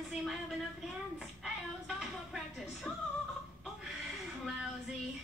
game, I have enough hands. Hey, how was volleyball practice? Lousy.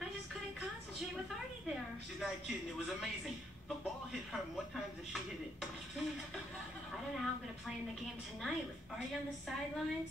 I just couldn't concentrate with Artie there. She's not kidding. It was amazing. The ball hit her more times than she hit it. I don't know how I'm gonna play in the game tonight with Artie on the sidelines.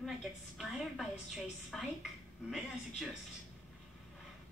You might get splattered by a stray spike. May I suggest,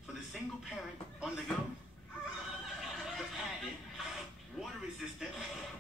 for the single parent on the go, the padded, water resistant,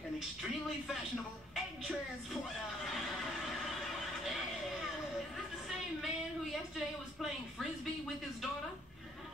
and extremely fashionable playing frisbee with his daughter?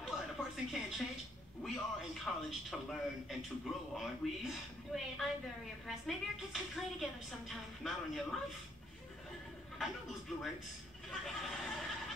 What? A person can't change. We are in college to learn and to grow, aren't we? Wait, I'm very impressed. Maybe our kids could play together sometime. Not on your life. I know those blue eggs.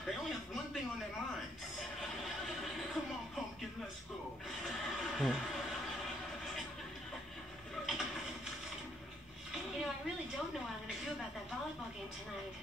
They only have one thing on their minds. Come on, pumpkin, let's go. Hmm. You know, I really don't know what I'm gonna do about that volleyball game tonight.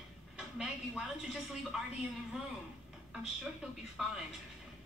Maggie, why don't you just leave Artie in the room? I'm sure he'll be fine.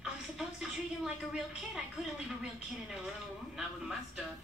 I'm supposed to treat him like a real kid. I couldn't leave a real kid in a room. Not with my stuff.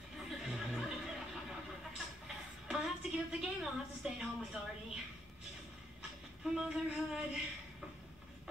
I'll have to give up the game and I'll have to stay at home with Artie. Motherhood.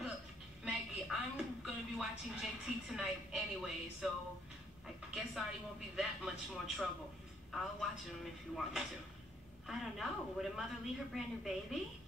Look, Maggie, I'm gonna be watching JT tonight anyway, so I guess Artie won't be that much more trouble. I'll watch him if you want me to. I don't know. Would a mother leave her brand new baby?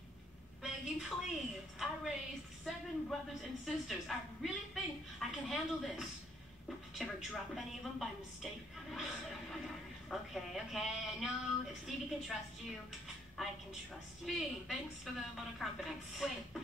Maggie, please. I raised brothers and sisters. I really think I can handle this. Did you ever drop any of them by mistake? Okay, okay. I know if Stevie can trust you, I can trust you. B, thanks for the vote of confidence. Wait.